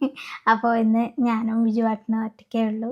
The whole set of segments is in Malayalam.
അപ്പോൾ ഇന്ന് ഞാനും ബിജുവാട്ടിനും ഒറ്റയ്ക്കേ ഉള്ളൂ.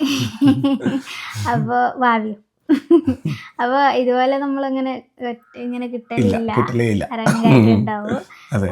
അപ്പോൾ ഭാവിയും അപ്പൊ ഇതുപോലെ നമ്മളിങ്ങനെ ഇങ്ങനെ കിട്ടലില്ല. ഉണ്ടാവും.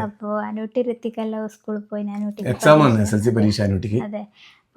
അപ്പോൾ അനൂട്ടി ഋത്തിക്കല്ലോ സ്കൂളിൽ പോയി അനൂട്ടി എക്സാം ആണ് എസ് എൽ സി പരീക്ഷ അനുട്ടിക്ക് അതെ.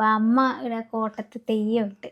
അപ്പൊ അമ്മ ഇവിടെ കോട്ടത്ത് തെയ്യമുണ്ട്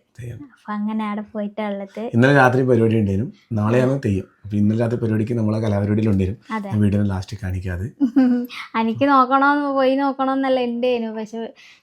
അപ്പൊ അങ്ങനെ അവിടെ പോയിട്ടുള്ളത് ഇന്നലെ രാത്രി പരിപാടി ഉണ്ടായിരുന്നു. നാളെയാണ് തെയ്യം. അപ്പൊ ഇന്നലെ രാത്രി പരിപാടിക്ക് നമ്മളെ കലാപരിപാടിയിൽ ഉണ്ടായിരുന്നു. വീടിന് ലാസ്റ്റ് കാണിക്കാതെ. എനിക്ക് നോക്കണോ പോയി നോക്കണോന്നല്ല ഉണ്ടായിരുന്നു. പക്ഷെ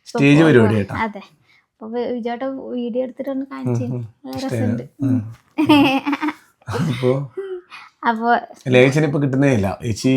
സ്റ്റേജ് പരിപാടി അതെ. അപ്പൊ വിജയട്ട വീഡിയോ എടുത്തിട്ടൊന്ന് കാണിച്ചു നല്ല രസമുണ്ട്. അപ്പോ? അപ്പൊ ലേച്ചിന് ഇപ്പൊ കിട്ടുന്നേ ഇല്ല. ചേച്ചി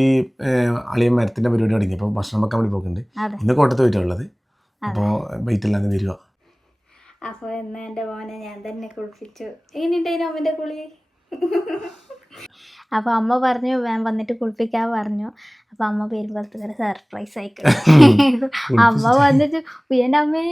അളിയൻ മരത്തിന്റെ പരിപാടി തുടങ്ങി. അപ്പൊ ഭക്ഷണം വെക്കാൻ വേണ്ടി പോകുന്നുണ്ട് ഇന്ന് കോട്ടത്ത് പോയിട്ടുള്ളത് അപ്പോ വെയിറ്റ് ഇല്ലാതെ വരിക അപ്പൊ ഇന്ന് എന്റെ മോനെ ഞാൻ തന്നെ കുളിപ്പിച്ചു. എങ്ങനെയുണ്ടായിരുന്നു അമ്മന്റെ കുളി? അപ്പൊ അമ്മ പറഞ്ഞു ഞാൻ വന്നിട്ട് കുളിപ്പിക്കാൻ പറഞ്ഞു. അപ്പൊ അമ്മ പെരുമ്പലത്തുകാരെ സർപ്രൈസ് ആയിക്കോട്ടെ അമ്മ വന്നിട്ട് എന്റെ അമ്മേ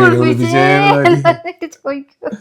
കുളിപ്പിച്ചേ കുളിപ്പിച്ചേ? ചോദിക്കും.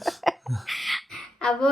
അപ്പൊ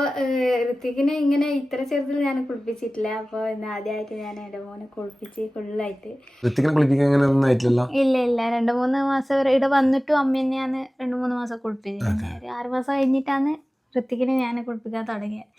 ഋത്വിക്കിനെ ഇങ്ങനെ ഇത്ര ചെറുതിൽ ഞാൻ കുളിപ്പിച്ചിട്ടില്ല. അപ്പോൾ ഇന്ന് ആദ്യമായിട്ട് ഞാൻ എന്റെ മോനെ കുളിപ്പിച്ച് ഫുള്ളായിട്ട്. ഋത്തിക്കിനെ കുളിപ്പിക്കാൻ അങ്ങനെ ഒന്നും ആയിട്ടില്ലല്ലോ? ഇല്ല ഇല്ല. രണ്ട് മൂന്ന് മാസം വരെ ഇവിടെ വന്നിട്ടും അമ്മ തന്നെയാണ് രണ്ട് മൂന്ന് മാസം കുളിപ്പിച്ചത് ഒരു ആറ് മാസം കഴിഞ്ഞിട്ടാണ് ഋത്വിക്കിനെ ഞാൻ കുളിപ്പിക്കാൻ തുടങ്ങിയത്.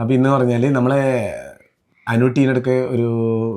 അപ്പൊ ഇന്ന് പറഞ്ഞാൽ നമ്മളെ അനുട്ടീനടുക്ക് ഒരു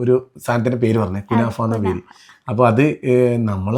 ഒരു സാധനത്തിന്റെ പേര് പറഞ്ഞേ. കുനാഫ എന്ന പേര്. അപ്പൊ അത് നമ്മൾ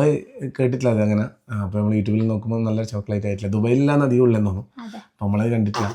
കേട്ടിട്ടില്ല അത് അങ്ങനെ അപ്പോൾ നമ്മൾ യൂട്യൂബിൽ നോക്കുമ്പോൾ നല്ല ചോക്ലേറ്റ് ആയിട്ടില്ല. ദുബൈയിലാണ് അധികം ഉള്ളതെന്ന് തോന്നുന്നു. അപ്പോൾ അപ്പൊ നമ്മളത് കണ്ടിട്ടില്ല.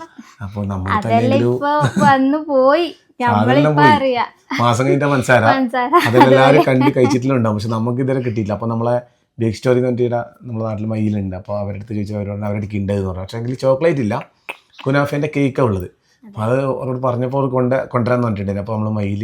അപ്പോൾ നമ്മൾ തന്നെ വന്നു പോയി. മാസം മനസ്സാരാ. മനസ്സാരാ. അതെല്ലാവരും കണ്ട് കഴിച്ചിട്ടുണ്ടാവും പക്ഷെ നമുക്ക് ഇതുവരെ കിട്ടിയില്ല അപ്പൊ നമ്മളെ ബേക്ക് സ്റ്റോറി പറഞ്ഞിട്ട് നമ്മുടെ നാട്ടിൽ മയിലുണ്ട്. അപ്പോൾ അവരുടെ അടുത്ത് ചോദിച്ചാൽ അവരോട് അവരുടെ എന്ന് പറഞ്ഞു. പക്ഷേ എങ്കിൽ ചോക്ലേറ്റ് ഇല്ല. കുനാഫേന്റെ കേക്കാണ് ഉള്ളത്. അപ്പോൾ അത് അവരോട് പറഞ്ഞപ്പോൾ കൊണ്ട് കൊണ്ടുവരാന്ന് പറഞ്ഞിട്ടുണ്ടായിരുന്നു. അപ്പോൾ നമ്മൾ മയിൽ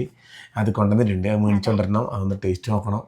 അത് കൊണ്ടുവന്നിട്ടുണ്ട്. അത് മേടിച്ചുകൊണ്ടിരണം അതൊന്ന് ടേസ്റ്റ് നോക്കണം.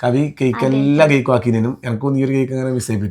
കവി കേക്ക് എല്ലാ കേക്കും ആക്കിനും എനിക്കൊന്നും ഈ ഒരു കേക്ക് അങ്ങനെ മിസ് കേക്കും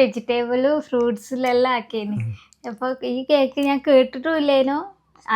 വെജിറ്റബിളും ഫ്രൂട്ട്സിലെല്ലാം ആക്കിയേന്. അപ്പൊ ഈ കേക്ക് ഞാൻ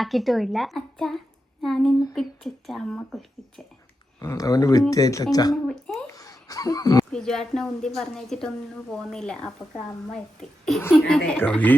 ആക്കിയിട്ടും ഇല്ല അച്ഛാ ഞാനിന്ന് പിച്ചച്ച അമ്മ കുളിപ്പിച്ചേ. അവന്റെ ബിജുവാട്ടിനെ ഉന്തി പറഞ്ഞിട്ടൊന്നും പോകുന്നില്ല അപ്പൊ അമ്മ എത്തി. കവി.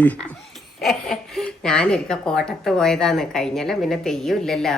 ഞാനൊരിക്കൽ കോട്ടത്ത് പോയതാണ്. കഴിഞ്ഞല്ലോ പിന്നെ തെയ്യമില്ലല്ലോ.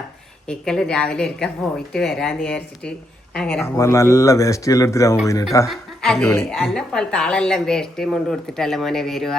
ഇക്കൽ രാവിലെ ഒരിക്കൽ പോയിട്ട് വരാന്ന് വിചാരിച്ചിട്ട് അങ്ങനെ അമ്മ നല്ല വേസ്റ്റുകൾ എടുത്തിട്ടാ പോയിന് കേട്ടാ. അതെ അല്ല പോലത്തെ ആളെല്ലാം വേഷ്ടിയും കൊണ്ട് കൊടുത്തിട്ടല്ല മോനെ വരുക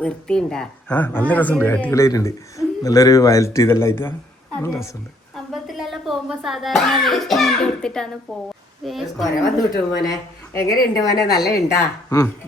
വൃത്തിണ്ടാ ആ നല്ല രസമുണ്ട് അടിപൊളിയായിട്ടുണ്ട് നല്ലൊരു വയലറ്റ് ഇതെല്ലാം ആയിട്ട്. നല്ല രസമുണ്ട്. അമ്പലത്തിലെല്ലാം പോകുമ്പോ സാധാരണ വേസ്റ്റ് മുണ്ട് കൊടുത്തിട്ടാണ് പോവുക. കുറവന്ന് കിട്ടും മോനെ? എങ്ങനെയുണ്ട് മോനെ? നല്ല ഉണ്ടാ?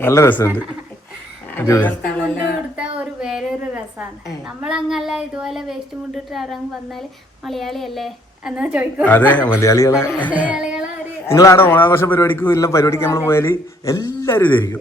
നല്ല രസമുണ്ട്. വേസ്റ്റ് മുണ്ട് കൊടുത്താൽ ഒരു വേറൊരു രസമാണ് നമ്മളങ്ങല്ല ഇതുപോലെ വേസ്റ്റ് മുണ്ടിട്ട് ഇറങ്ങി വന്നാൽ മലയാളിയല്ലേ എന്നാ ചോദിക്കും. അതെ മലയാളികളെ. നിങ്ങളാടെ ഓണാഘോഷ പരിപാടിക്കും എല്ലാം പരിപാടിക്ക് നമ്മൾ പോയാൽ എല്ലാവരും ഇതായിരിക്കും.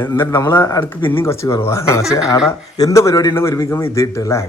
എന്നിട്ട് നമ്മളെ അടുക്ക് പിന്നെയും കുറച്ച് കുറവാണ് പക്ഷെ ആടെ എന്ത് പരിപാടി ഉണ്ടെങ്കിൽ ഒരുമിക്കുമ്പോൾ ഇത് കിട്ടും അല്ലേ?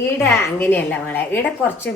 ഈടെ അങ്ങനെയല്ല മോളെ. ഈടെ കുറച്ച്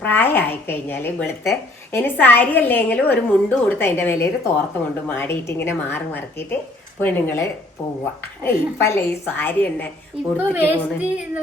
പ്രായമായി കഴിഞ്ഞാൽ വെളുത്തെ ഇനി സാരി അല്ലെങ്കിലും ഒരു മുണ്ട് കൊടുത്ത് അതിന്റെ മേലെ ഒരു തോർത്ത് കൊണ്ട് മാടിയിട്ട് ഇങ്ങനെ മാറി മറക്കിയിട്ട് പെണ്ണുങ്ങൾ പോവുക ഇപ്പല്ലേ ഈ സാരി തന്നെ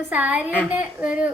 സാരിന്റെ ഒരു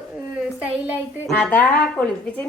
സ്റ്റൈലായിട്ട്. അതാ കുളിപ്പിച്ചു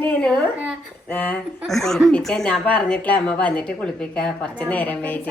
കുളിപ്പിക്കാൻ ഞാൻ പറഞ്ഞിട്ടില്ല. അമ്മ വന്നിട്ട് കുളിപ്പിക്ക. കുറച്ചു നേരം വെയിറ്റ്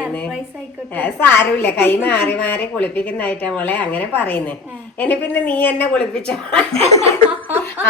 സാരമില്ല. കൈ മാറി മാറി കുളിപ്പിക്കുന്നതായിട്ടാ മോളെ അങ്ങനെ പറയുന്നേ. എന്നെ പിന്നെ നീ എന്നെ കുളിപ്പിച്ച?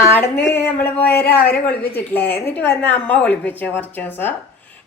ആടുന്ന് നമ്മൾ പോയാലും അവരെ കുളിപ്പിച്ചിട്ടില്ലേ? എന്നിട്ട് വന്ന അമ്മ കുളിപ്പിച്ചു കുറച്ച് ദിവസം.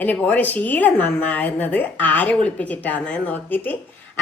എന്നെ പോലെ ശീലം നന്നാകുന്നത് ആരെ കുളിപ്പിച്ചിട്ടാന്ന് നോക്കിയിട്ട്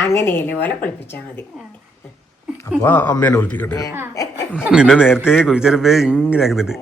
അങ്ങനെയല്ലേ പോലെ കുളിപ്പിച്ചാ മതി. അപ്പൊ അമ്മേനെ കുളിപ്പിക്കട്ടെ. നിന്നെ നേരത്തെ കുഴിച്ചെടുപ്പേ ഇങ്ങനെ ആക്കുന്നുണ്ട്.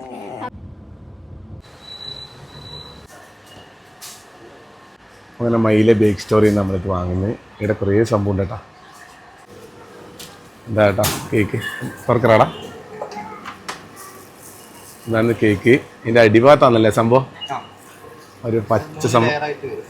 അങ്ങനെ മയിലെ ബേക്ക് സ്റ്റോറി നമ്മളിത് വാങ്ങുന്നത്. ഇവിടെ കുറേ സംഭവം ഉണ്ട് കേട്ടാ. എന്താ കേട്ടാ കേക്ക് തുറക്കറാടാ ഇതാണ് കേക്ക് ഇതിന്റെ അടിഭാഗത്താണല്ലേ സംഭവം? ഒരു പച്ച സംഭവം.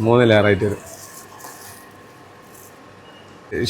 മൂന്ന് ലെയറായിട്ട് വരും.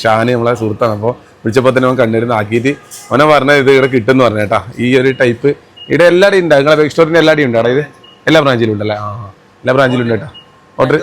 ഷാന് നമ്മളെ സുഹൃത്താണ്. അപ്പോൾ വിളിച്ചപ്പോൾ തന്നെ അവൻ കണ്ടിരുന്ന്. ആക്കിയിട്ട് അവനെ പറഞ്ഞത് ഇത് ഇവിടെ കിട്ടുമെന്ന് പറഞ്ഞു കേട്ടാ. ഈ ഒരു ടൈപ്പ് ഇവിടെ എല്ലാവരും ഉണ്ട്. നിങ്ങളെ ബേക്ക് സ്റ്റോറിന്റെ എല്ലാവരും ഉണ്ട്. ഇത് എല്ലാ ബ്രാഞ്ചിലും ഉണ്ടല്ലേ? ആ. എല്ലാ ബ്രാഞ്ചിലും ഉണ്ട് കേട്ടോ. ഓർഡർ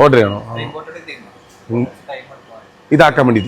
ഓർഡർ ചെയ്യണോ. ഇതാക്കാൻ വേണ്ടി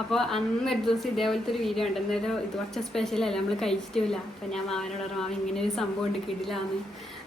അപ്പോൾ അന്ന് ഒരു ദിവസം ഇതേപോലത്തെ ഒരു വീഡിയോ ഉണ്ട് എന്തായാലും ഇത് കുറച്ച് സ്പെഷ്യൽ അല്ല? നമ്മൾ കഴിച്ചിട്ടില്ല. അപ്പോൾ ഞാൻ മാവനോട് പറഞ്ഞു മാവൻ ഇങ്ങനെ ഒരു സംഭവം ഉണ്ട് കിടിലാന്ന്.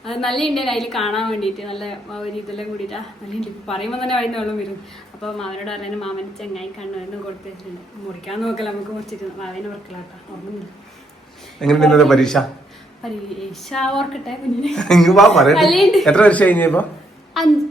അത് നല്ല ഉണ്ടായിരുന്നു അതിൽ കാണാൻ വേണ്ടിയിട്ട്. നല്ല ആ ഒരു ഇതെല്ലാം കൂടിയിട്ടാ നല്ല ഉണ്ട് പറയുമ്പോൾ തന്നെ വൈകുന്ന വെള്ളം വരും. അപ്പോൾ മാവനോട് പറഞ്ഞാൽ മാമൻ ചെങ്ങായി കണ്ണു എന്ന് കൊടുത്ത് വെച്ചിട്ടുണ്ട് മുറിക്കാൻ നോക്കല നമുക്ക് മുറിച്ചിട്ട് മാവനെ വർക്കലാട്ടോ ഓർമ്മ പരീക്ഷ? പരീക്ഷ ഓർക്കട്ടെ കുഞ്ഞിന്. എത്ര വർഷം കഴിഞ്ഞപ്പോ അഞ്ച്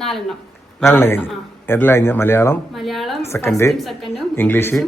നാലെണ്ണം. നാലെണ്ണം കഴിഞ്ഞു. എല്ലാം കഴിഞ്ഞ മലയാളം മലയാളം സെക്കൻഡ് സെക്കൻഡും ഇംഗ്ലീഷ്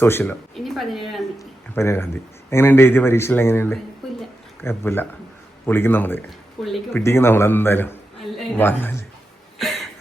സോഷ്യലോ ഇനി പതിനേഴാം തീയതി. പതിനേഴാം തീയതി. എങ്ങനെയുണ്ട് എഴുതിയ പരീക്ഷയിൽ എങ്ങനെയുണ്ട്? കുഴപ്പമില്ല. പൊളിക്കും നമ്മൾ. പുള്ളിക്ക് പിടിക്കും നമ്മൾ എന്തായാലും. അല്ല? വന്നാൽ.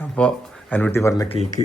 അപ്പോൾ അനുട്ടി പറഞ്ഞ കേക്ക്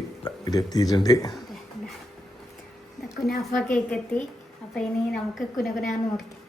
എത്തിയിട്ടുണ്ട് കുനാഫ കേക്ക് എത്തി അപ്പൊ ഇനി നമുക്ക് കുനകുനാന്ന് മുറിക്കാം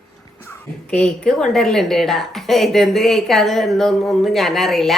കേക്ക് കൊണ്ടുവരലുണ്ട് ഇടാ ഇതെന്ത് കേക്ക് അത് എന്നൊന്നും ഒന്നും ഞാനറിയില്ല.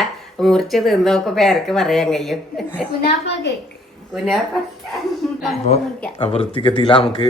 മുറിച്ച് തിന്നൊക്കെ പേരക്ക് പറയാൻ കഴിയും. വൃത്തിക്കെത്തിയില്ല നമുക്ക്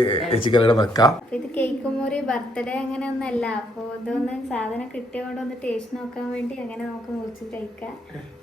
വെക്കാം. അപ്പൊ ഇത് കേക്ക് മുറി ബർത്ത്ഡേ അങ്ങനെ ഒന്നല്ല അപ്പൊ ഇതൊന്ന് സാധനം കിട്ടിയോണ്ട് ഒന്ന് ടേസ്റ്റ് നോക്കാൻ വേണ്ടി അങ്ങനെ നമുക്ക് മുറിച്ച് കഴിക്കാം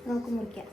നമുക്ക് മുറിക്കാം.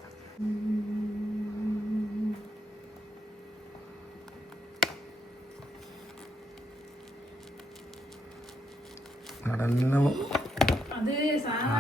അത്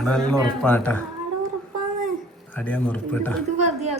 നടന്ന ഉറപ്പാട്ടാ. അടിയാന്ന് ഉറപ്പാട്ടാ.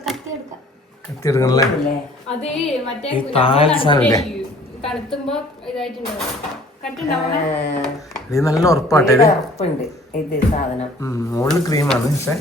കത്തി എടുക്കാം കത്തി എടുക്കണല്ലേ ഈ പാൽ സാധനല്ലേ? ഇത് നല്ല ഉറപ്പാട്ടെ ഇത്. ഉറപ്പുണ്ട്. ഇത് സാധനം. മുകളിൽ ക്രീമാണ് പക്ഷെ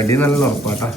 അടി നല്ല ഉറപ്പാട്ടാ.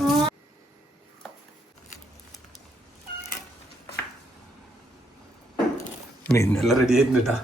മിന്നെല്ലാം റെഡി ആയിട്ടുണ്ടാ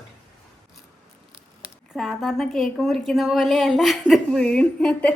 സാധാരണ കേക്ക് മുറിക്കുന്ന പോലെയല്ല ഇത് വീണത്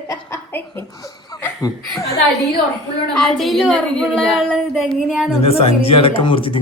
അത് അടിയിൽ ഉറപ്പുള്ള അടിയിൽ ഉറപ്പുള്ള ഇതെങ്ങനെയാന്ന് നിന്റെ സഞ്ചി അടക്കം മുറിച്ചിട്ട്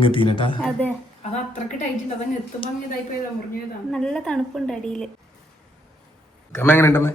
അതെ. അത് നല്ല തണുപ്പുണ്ട് അടിയിൽ കമ്മ എങ്ങനെ ഉണ്ടെന്ന്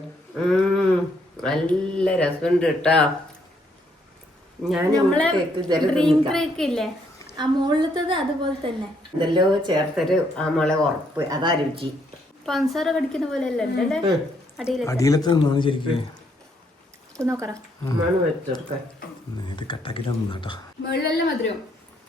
നല്ല രസമുണ്ട് കേട്ടാ ഞാൻ നമ്മളെ കേക്ക് ഡ്രീം കേക്ക് ഇല്ലേ? ആ മുകളിലത്തത് അതുപോലെ തന്നെ. ഇതെല്ലോ ചേർത്തൊരു ആ മോളെ ഉറപ്പ്. അതാ രുചി. പഞ്ചസാര കടിക്കുന്ന പോലെ അല്ലല്ലേ അടിയിൽ അടിയിലത്തെ. നിന്നാണ് ശരിക്കും. ഇത് കട്ടാക്കി തന്നാട്ടാ മധുരം.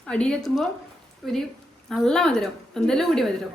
അടിയിലെത്തുമ്പോ ഒരു നല്ല മധുരം. എന്തെല്ലാം കൂടി മധുരം?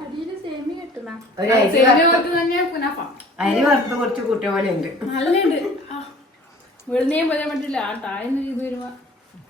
വെളുന്നേം പറയാൻ പറ്റില്ല. ആ താഴ്ന്ന വരുമ്പോ.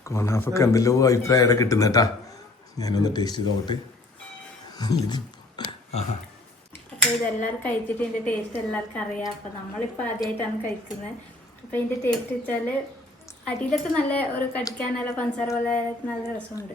കൊണാഫൊക്കെ എന്തെല്ലോ അഭിപ്രായം കിട്ടുന്നേട്ടാ. ഞാനൊന്ന് ടേസ്റ്റ് ചെയ്ത് നോട്ട് ആഹാ. അപ്പൊ ഇതെല്ലാവരും കഴിച്ചിട്ട് ഇതിന്റെ ടേസ്റ്റ് എല്ലാവർക്കും അറിയാം. അപ്പോൾ നമ്മളിപ്പോൾ ആദ്യമായിട്ടാണ് കഴിക്കുന്നത്. അപ്പോൾ ഇതിന്റെ ടേസ്റ്റ് വെച്ചാൽ അടിയിലൊക്കെ നല്ല ഒരു കടിക്കാൻ നല്ല പഞ്ചസാര പോലെ നല്ല രസമുണ്ട്.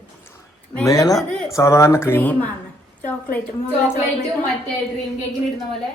മേലെ സാധാരണ ക്രീം ക്രീമാണ് ചോക്ലേറ്റ് ചോക്ലേറ്റും മറ്റേ ഡ്രീം കേക്കിന് ഇടുന്ന പോലെ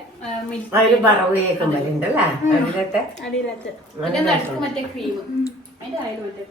അടിയിലത്ത്. മറ്റേ ക്രീം അതിന്റെ ആയാലും മറ്റേ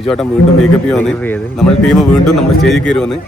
ബിജോട്ടൻ വീണ്ടും മേക്കപ്പ് ചെയ്യുവന്ന് നമ്മൾ ടീം വീണ്ടും നമ്മൾ സ്റ്റേജിൽ കയറി വന്ന്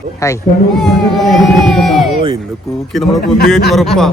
ഓ ഇന്ന് കൂക്കി നമ്മളെ കൊന്നുകയറ്റി ഉറപ്പാ.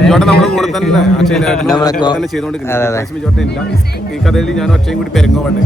ബിജോട്ടൻ നമ്മുടെ കൂടെ തന്നെ അക്ഷയനായിട്ട് ചെയ്തോണ്ടിരിക്കുന്നത് ബിജോട്ടൻ ഇല്ല. ഈ കഥയിൽ ഞാൻ അക്ഷയും കൂടി പെരങ്ങോ വേണ്ടേ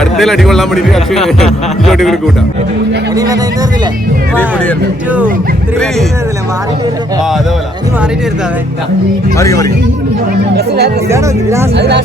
അടുത്തേൽ അടി കൊള്ളാൻ വേണ്ടി അക്ഷയ ബിജോട്ടി കൂടി കൂട്ടാം.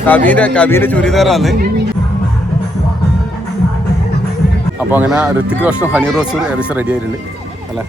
കവിയുടെ കവിയുടെ ചുരിദാറാണ്. അപ്പൊ അങ്ങനെ ഋത്തിക് റോഷൻ ഹണി റോസ് ഏകദേശം റെഡി ആയിട്ടുണ്ട്. അല്ലേ?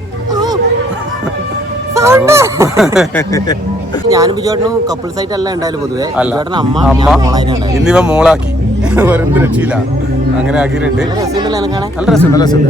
ഞാനും ബിജോട്ടനും കപ്പിൾസ് ആയിട്ടല്ല ഉണ്ടായാലും പൊതുവെ. അമ്മ അമ്മ ഇന്നിവ മോളാക്കി. രക്ഷയില്ല. അങ്ങനെ ആക്കിയിട്ടുണ്ട്. നല്ല രസം നല്ല രസം.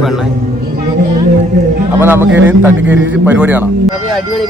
അപ്പൊ നമുക്ക് ഇനി തട്ടിക്കയറി പരിപാടി കാണാം. അടിപൊളി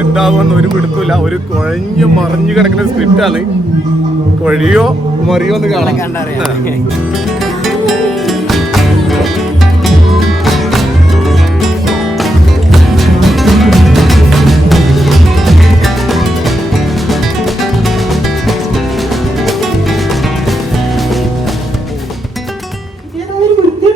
എന്താവുമെന്ന് ഒരു പിടുത്തില്ല ഒരു കുഴഞ്ഞു മറിഞ്ഞു കിടക്കുന്ന സ്ക്രിപ്റ്റാണ് കൊഴിയോ മറിയോ എന്ന് കാണാം.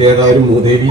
ഇതേതാ ഒരു മൂദേവി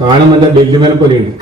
കാണാൻ നല്ല ബെല്ലുമേനെ പോലെയുണ്ട്.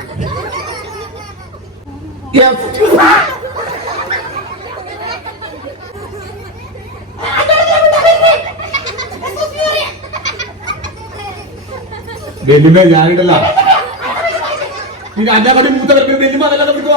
ബെല്ലുമേ ഞാനിടല്ല ഇത് അഞ്ചാം കടി മൂത്ത വെറുതെ ബെല്ലുമ അതല്ല നമുക്ക്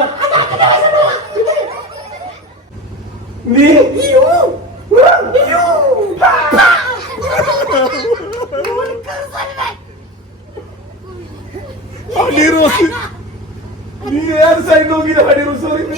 നീ ഏത് സൈഡ് നോക്കിയില്ല ഹണി റോസ് പറയുന്നത്?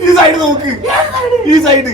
ഈ സൈഡ് നോക്ക് ഈ സൈഡ്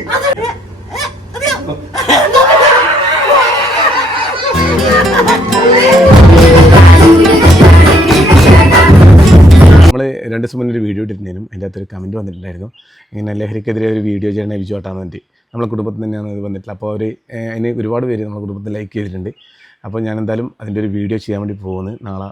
രണ്ട് ദിവസം മുന്നേ ഒരു വീഡിയോ ഇട്ടിട്ടുണ്ടായിരുന്നു. അതിന്റെ അകത്തൊരു കമന്റ് വന്നിട്ടുണ്ടായിരുന്നു. ഇങ്ങനെ ലഹരിക്കെതിരെ ഒരു വീഡിയോ ചെയ്യണ വിജു ആട്ടാന്ന് വേണ്ടി നമ്മളെ കുടുംബത്തിൽ തന്നെയാണ് ഇത് വന്നിട്ടുള്ളത് അപ്പോൾ അവർ അതിന് ഒരുപാട് പേര് നമ്മുടെ കുടുംബത്തിൽ ലൈക്ക് ചെയ്തിട്ടുണ്ട്. അപ്പോൾ ഞാൻ എന്തായാലും അതിന്റെ ഒരു വീഡിയോ ചെയ്യാൻ വേണ്ടി പോകുന്നത് നാളെ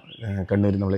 കണ്ണൂർ നമ്മൾ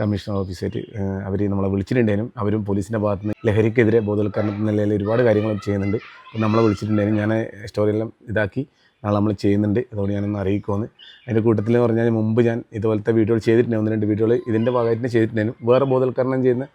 കമ്മീഷണർ ഓഫീസായിട്ട് അവർ നമ്മളെ വിളിച്ചിട്ടുണ്ടായിരുന്നു. അവരും പോലീസിന്റെ ഭാഗത്ത് നിന്ന് ലഹരിക്കെതിരെ ബോധവൽക്കരണത്തിൽ നിലയിൽ ഒരുപാട് കാര്യങ്ങളും ചെയ്യുന്നുണ്ട്. നമ്മളെ വിളിച്ചിട്ടുണ്ടായിരുന്നു. ഞാൻ സ്റ്റോറിയെല്ലാം ഇതാക്കി. നാളെ നമ്മൾ ചെയ്യുന്നുണ്ട്. അതുകൊണ്ട് ഞാനൊന്ന് അറിയിക്കുമെന്ന്. അതിന്റെ കൂട്ടത്തിൽ എന്ന് പറഞ്ഞാൽ മുമ്പ് ഞാൻ ഇതുപോലത്തെ വീഡിയോകൾ ചെയ്തിട്ടുണ്ടായിരുന്നു. ഒന്ന് രണ്ട് വീഡിയോകൾ ഇതിന്റെ ഭാഗമായിട്ട് ചെയ്തിട്ടുണ്ടായിരുന്നു. വേറെ ബോധവൽക്കരണം ചെയ്യുന്ന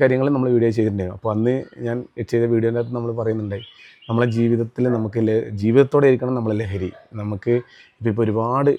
കാര്യങ്ങൾ നമ്മൾ വീഡിയോ ചെയ്തിട്ടുണ്ടായിരുന്നു. അപ്പോൾ അന്ന് ഞാൻ ചെയ്ത വീഡിയോന്റെ അകത്ത് നമ്മൾ പറയുന്നുണ്ടായി നമ്മളെ ജീവിതത്തിൽ നമുക്ക് ജീവിതത്തോടെ ഇരിക്കണം നമ്മളെ ലഹരി. നമുക്ക് ഇപ്പോൾ ഇപ്പോൾ ഒരുപാട്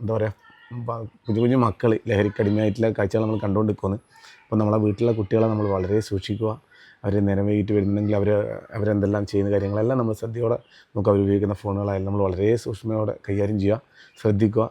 എന്താ പറയുക കുഞ്ഞു കുഞ്ഞു മക്കൾ ലഹരിക്കടിമയായിട്ടുള്ള കാഴ്ചകൾ നമ്മൾ കണ്ടുകൊണ്ട് നിൽക്കുന്നു അപ്പോൾ നമ്മളെ വീട്ടിലെ കുട്ടികളെ നമ്മൾ വളരെ സൂക്ഷിക്കുക. അവർ നേരം വരുന്നുണ്ടെങ്കിൽ അവർ അവരെന്തെല്ലാം ചെയ്യുന്ന കാര്യങ്ങളെല്ലാം നമ്മൾ ശ്രദ്ധയോടെ നമുക്ക് അവർ ഉപയോഗിക്കുന്ന ഫോണുകളായാലും നമ്മൾ വളരെ സൂക്ഷ്മയോടെ കൈകാര്യം ചെയ്യുക ശ്രദ്ധിക്കുക.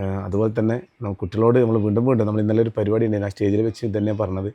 അതുപോലെ തന്നെ നമുക്ക് കുട്ടികളോട് നമ്മൾ വീണ്ടും വീണ്ടും നമ്മൾ ഇന്നലെ ഒരു പരിപാടി ഉണ്ടായിരുന്നു. ആ സ്റ്റേജിൽ വെച്ച് തന്നെ പറഞ്ഞത്.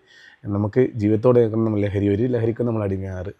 നമുക്ക് ജീവിതത്തോടെ നമ്മൾ ലഹരി ഒരു ലഹരിക്കും നമ്മൾ അടിമയാറ്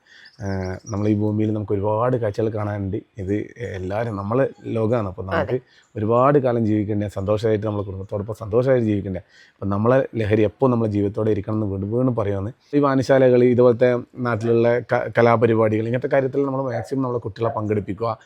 നമ്മൾ ഈ ഭൂമിയിൽ നമുക്ക് ഒരുപാട് കാഴ്ചകൾ കാണാനുണ്ട്. ഇത് എല്ലാവരും നമ്മൾ ലോകമാണ്. അപ്പോൾ നമുക്ക് ഒരുപാട് കാലം ജീവിക്കേണ്ട സന്തോഷമായിട്ട് നമ്മൾ കുടുംബത്തോടൊപ്പം സന്തോഷമായിട്ട് ജീവിക്കേണ്ട. അപ്പം നമ്മളെ ലഹരി എപ്പോൾ നമ്മളെ ജീവിതത്തോടെ ഇരിക്കണം എന്ന് വീണ്ടും വീണ്ടും പറയുമെന്ന് ഈ വായനശാലകൾ ഇതുപോലത്തെ നാട്ടിലുള്ള കലാപരിപാടികൾ ഇങ്ങനത്തെ കാര്യത്തിൽ നമ്മൾ മാക്സിമം നമ്മളെ കുട്ടികളെ പങ്കെടുപ്പിക്കുക.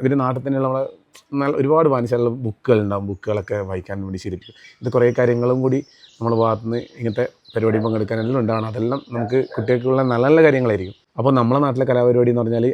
ഇവർ നാട്ടിൽ തന്നെയുള്ള നമ്മളെ നല്ല ഒരുപാട് വായനശാലകൾ ബുക്കുകൾ ഉണ്ടാവും. ബുക്കുകളൊക്കെ വായിക്കാൻ വേണ്ടി ശീലിപ്പിക്കും. ഇത് കുറേ കാര്യങ്ങളും കൂടി നമ്മൾ ഭാഗത്തുനിന്ന് ഇങ്ങനത്തെ പരിപാടി പങ്കെടുക്കാൻ എല്ലാം ഉണ്ടാവണം. അതെല്ലാം നമുക്ക് കുട്ടികൾക്കുള്ള നല്ല നല്ല കാര്യങ്ങളായിരിക്കും. അപ്പോൾ നമ്മളെ നാട്ടിലെ കലാപരിപാടി എന്ന് പറഞ്ഞാൽ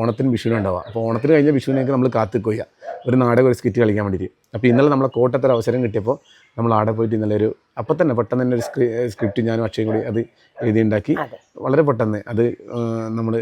ഓണത്തിന് വിഷുവിനും ഉണ്ടാവുക. അപ്പോൾ ഓണത്തിന് കഴിഞ്ഞ വിഷുവിനേക്ക് നമ്മൾ കാത്തുക്കുക ഒരു നാടകം ഒരു സ്കിറ്റ് കളിക്കാൻ വേണ്ടിയിട്ട്. അപ്പോൾ ഇന്നലെ നമ്മളെ കോട്ടത്തൊരു അവസരം കിട്ടിയപ്പോൾ നമ്മൾ ആടെ പോയിട്ട് ഇന്നലെ ഒരു അപ്പം തന്നെ പെട്ടെന്ന് തന്നെ ഒരു സ്ക്രിപ്റ്റ് ഞാനും അക്ഷയും കൂടി അത് എഴുതി ഉണ്ടാക്കി വളരെ പെട്ടെന്ന് അത് നമ്മൾ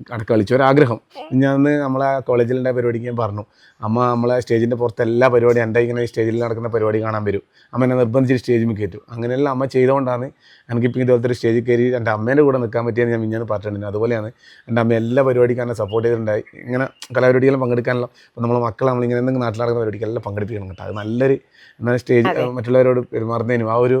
അടക്ക കളിച്ചു ഒരാഗ്രഹം. ഞാൻ നമ്മളെ കോളേജിലുണ്ടായ പരിപാടിക്ക് ഞാൻ പറഞ്ഞു അമ്മ നമ്മളെ സ്റ്റേജിന്റെ പുറത്ത് എല്ലാ പരിപാടിയും എന്റെ ഇങ്ങനെ സ്റ്റേജിൽ നടക്കുന്ന പരിപാടി കാണാൻ വരും. അമ്മ എന്നെ നിർബന്ധിച്ച് സ്റ്റേജിൽ കയറ്റു അങ്ങനെയെല്ലാം അമ്മ ചെയ്തുകൊണ്ടാണ് എനിക്കിപ്പോൾ ഇതുപോലത്തെ ഒരു സ്റ്റേജിൽ കയറി എന്റെ അമ്മേന്റെ കൂടെ നിൽക്കാൻ പറ്റിയെന്ന് ഞാൻ മിഞ്ഞാന്ന് പറഞ്ഞിട്ടുണ്ട്. അതുപോലെയാണ് എന്റെ അമ്മ എല്ലാ പരിപാടിക്കും എന്നെ സപ്പോർട്ട് ചെയ്തിട്ടുണ്ടായി. ഇങ്ങനെ കലാപരിപാടികളും പങ്കെടുക്കാനുള്ള അപ്പോൾ നമ്മളെ മക്കളെ നമ്മളിങ്ങനെ എന്തെങ്കിലും നാട്ടിൽ നടക്കുന്ന പരിപാടിക്കെല്ലാം പങ്കെടുപ്പിക്കണം കേട്ടോ. അത് നല്ലൊരു എന്നാൽ സ്റ്റേജ് മറ്റുള്ളവരോട് പെരുമാറുന്നതിനും ആ ഒരു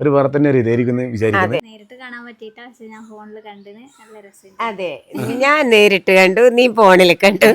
ഒരു വേറെ തന്നെ ഒരു ഇതായിരിക്കും വിചാരിക്കുന്നത് നേരിട്ട് കാണാൻ പറ്റിയിട്ടാ പക്ഷെ ഞാൻ ഫോണിൽ കണ്ടിന് നല്ല രസം അതെ. ഞാൻ നേരിട്ട് കണ്ടു നീ ഫോണിൽ കണ്ടു.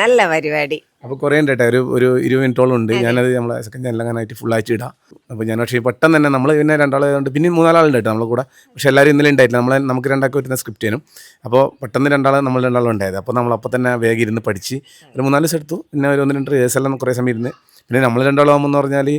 നല്ല പരിപാടി. അപ്പോൾ കുറേ ഉണ്ട് കേട്ടോ. ഒരു ഒരു ഇരുപത് മിനിറ്റോളം ഉണ്ട്. ഞാനത് നമ്മളെ സെക്കൻഡ് ചാനലങ്ങനായിട്ട് ഫുൾ ആയിട്ട് ഇടാം. അപ്പോൾ ഞാൻ പക്ഷേ പെട്ടെന്ന് തന്നെ നമ്മൾ പിന്നെ രണ്ടാളുണ്ട് പിന്നെ മൂന്നാളുണ്ട് കേട്ടോ നമ്മളെ കൂടെ. പക്ഷെ എല്ലാവരും ഇന്നലെ ഉണ്ടായിട്ടില്ല. നമ്മളെ നമുക്ക് രണ്ടാൾക്ക് പറ്റുന്ന സ്ക്രിപ്റ്റ് ചെയ്യണം അപ്പോൾ പെട്ടെന്ന് രണ്ടാൾ നമ്മൾ രണ്ടാളും ഉണ്ടായത്. അപ്പോൾ നമ്മൾ അപ്പോൾ തന്നെ വേഗം ഇരുന്ന് പഠിച്ച് ഒരു മൂന്നാൽ ദിവസം എടുത്തു. പിന്നെ ഒരു ഒന്ന് രണ്ട് റിഹേഴ്സലെല്ലാം കുറേ സമയം ഇരുന്ന്. പിന്നെ നമ്മൾ രണ്ടാളാകുമ്പോൾ എന്ന് പറഞ്ഞാൽ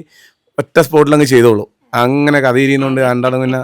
ഒറ്റ സ്പോട്ടിലങ്ങ് ചെയ്തോളൂ. അങ്ങനെ കഥ ഇരിയുന്നതുകൊണ്ട് രണ്ടാളും പിന്നെ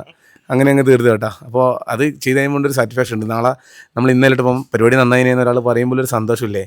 അങ്ങനെ അങ്ങ് തീർത്ത് കേട്ടോ. അപ്പോൾ അത് ചെയ്ത് കഴിയുമ്പോൾ ഒരു സാറ്റിസ്ഫാക്ഷൻ ഉണ്ട്. നാളെ നമ്മൾ ഇന്നലെ ഇപ്പം പരിപാടി നന്നായി ഒരാൾ പറയുമ്പോൾ ഒരു സന്തോഷമില്ലേ?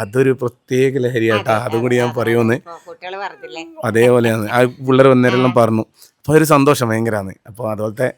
അതൊരു പ്രത്യേക ലഹരി കേട്ടോ അതും കൂടി ഞാൻ പറയുമെന്ന്. അതേപോലെയാണ്. ആ പിള്ളേർ വന്നേരെല്ലാം പറഞ്ഞു. അപ്പോൾ ഒരു സന്തോഷം ഭയങ്കരമാണ് അപ്പോൾ അതുപോലത്തെ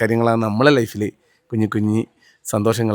കാര്യങ്ങളാണ് നമ്മളെ ലൈഫിൽ കുഞ്ഞു കുഞ്ഞി സന്തോഷങ്ങൾ